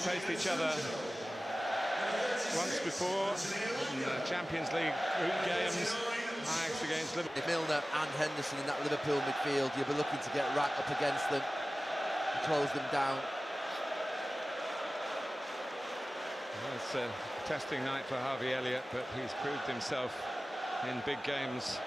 faced each other once before in the Champions League group games. Ajax against Liverpool. Milner and Henderson in that Liverpool midfield, you'll be looking to get right up against them and close them down. Well, it's a testing night for Harvey Elliott, but he's proved himself in big games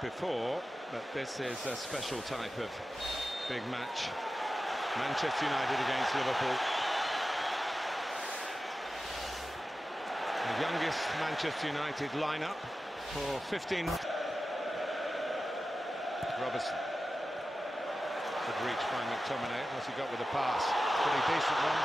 before. But this is a special type of big match. Manchester United against Liverpool. The youngest Manchester United lineup for 15. Robertson. Good reach by McTominay. What's he got with the pass? Pretty decent one.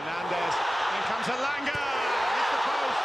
Fernandes. In comes Elanga. Hits the post.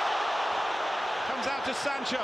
Comes out to Sancho.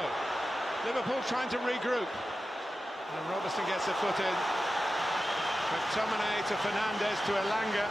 Liverpool trying to regroup. And Robertson gets a foot in. McTominay to Fernandes to Elanga.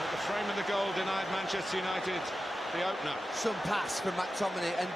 But the frame of the goal denied Manchester United the opener. Some pass from McTominay and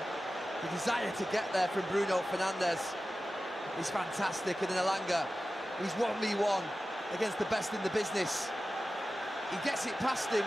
the desire to get there from Bruno Fernandes is fantastic. And then Elanga, he's 1v1 against the best in the business. He gets it past him.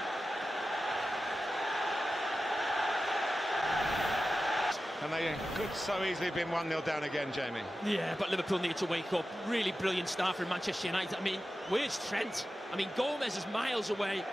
And they could so easily have been 1-0 down again, Jamie. Yeah, but Liverpool need to wake up. Really brilliant start from Manchester United. I mean, where's Trent? I mean, Gomez is miles away.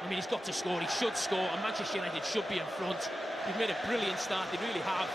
I mean, he's got to score, he should score, and Manchester United should be in front. They've made a brilliant start, they really have.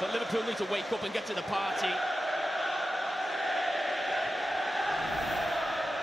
But Liverpool need to wake up and get to the party.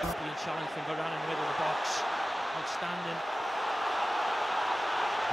Brilliant challenge from Varane in the middle of the box. Outstanding.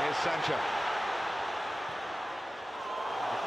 Here's Sancho.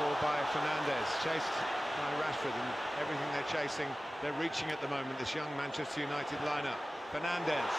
Ball by Fernandes, chased by Rashford, and everything they're chasing, they're reaching at the moment, this young Manchester United lineup. Fernandes.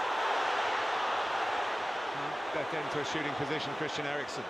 Back into a shooting position, Christian Eriksen.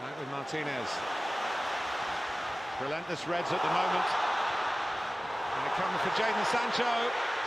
Back with Martinez. Relentless Reds at the moment. And it comes for Jadon Sancho.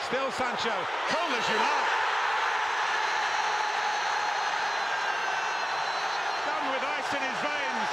Still Sancho. Cool as you like. Done in his veins.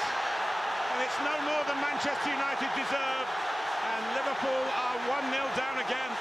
And it's no more than Manchester United deserve. And Liverpool are 1-0 down again.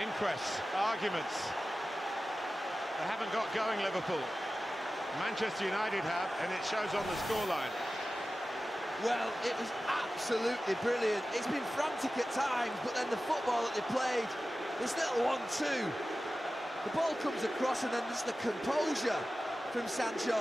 inquests, arguments. They haven't got going, Liverpool. Manchester United have, and it shows on the scoreline. Well, it was absolutely brilliant. It's been frantic at times, but then the football that they played, this little one-two, the ball comes across and then there's the composure from Sancho.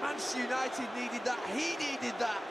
Manchester United needed that, he needed that.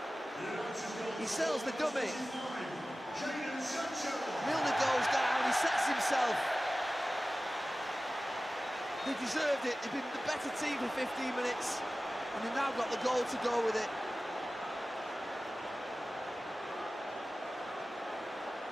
He sells the dummy. Milner goes down, he sets himself. They deserved it, they've been the better team for 15 minutes, and they've now got the goal to go with it.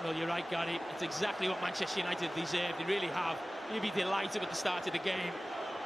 Well, you're right, Gary. It's exactly what Manchester United deserve. They really have. You'd be delighted with the start of the game.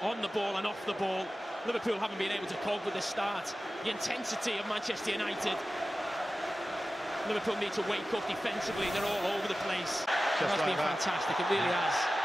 On the ball and off the ball. Liverpool haven't been able to cope with the start. The intensity of Manchester United Liverpool need to wake up defensively. They're all over the place. Just it has like been that. fantastic. It really has.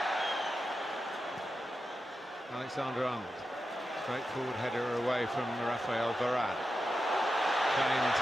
Alexander Arnold. Straightforward header away from Rafael Varane. Claimed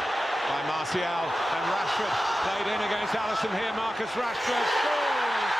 by Martial and Rashford. Played in against Alisson here. Marcus Rashford scores.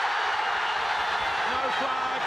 No flag.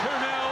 2-0.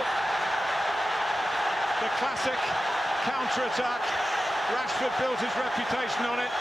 The classic counter-attack. Rashford built his reputation on it.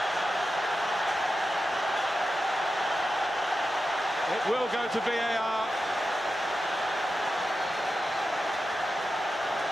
It will go to VAR.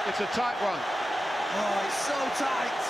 It's a tight one. Oh, it's so tight.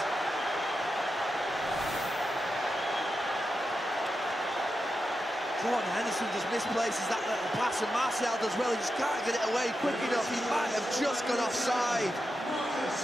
Jordan Henderson just misplaces that little pass and Martial does well, he just can't get it away quick enough. He might have just gone offside.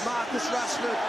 Marcus Rashford.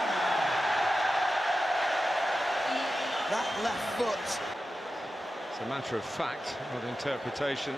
That left foot it's a matter of fact, not interpretation.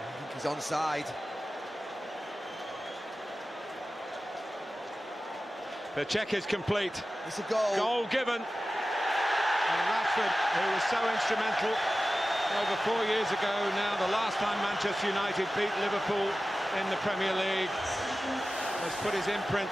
I think he's onside. The check is complete. It's a goal. Goal given. And Rashford, who was so instrumental over four years ago now, the last time Manchester United beat Liverpool in the Premier League, has put his imprint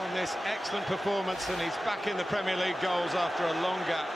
on this excellent performance and he's back in the Premier League goals after a long gap.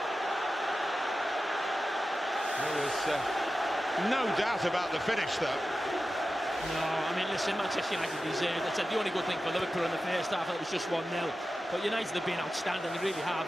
There was uh, no doubt about the finish, though. No, I mean, listen, Manchester United deserved. I said the only good thing for Liverpool in the first half it was just 1 0. But United have been outstanding, they really have.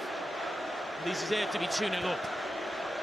They deserve to be 2 0 up.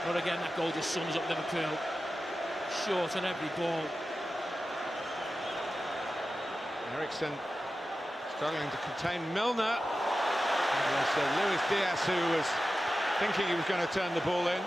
But again, that goal just sums up Liverpool. Short on every ball. Eriksen struggling to contain Milner. Uh, Luis Diaz who was thinking he was going to turn the ball in.